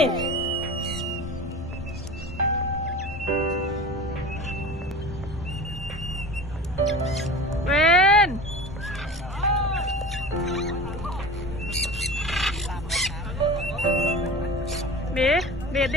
เวนเบเบเด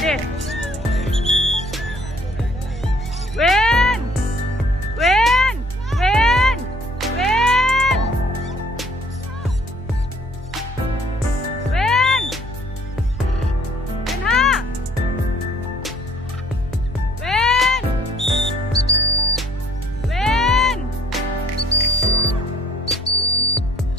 是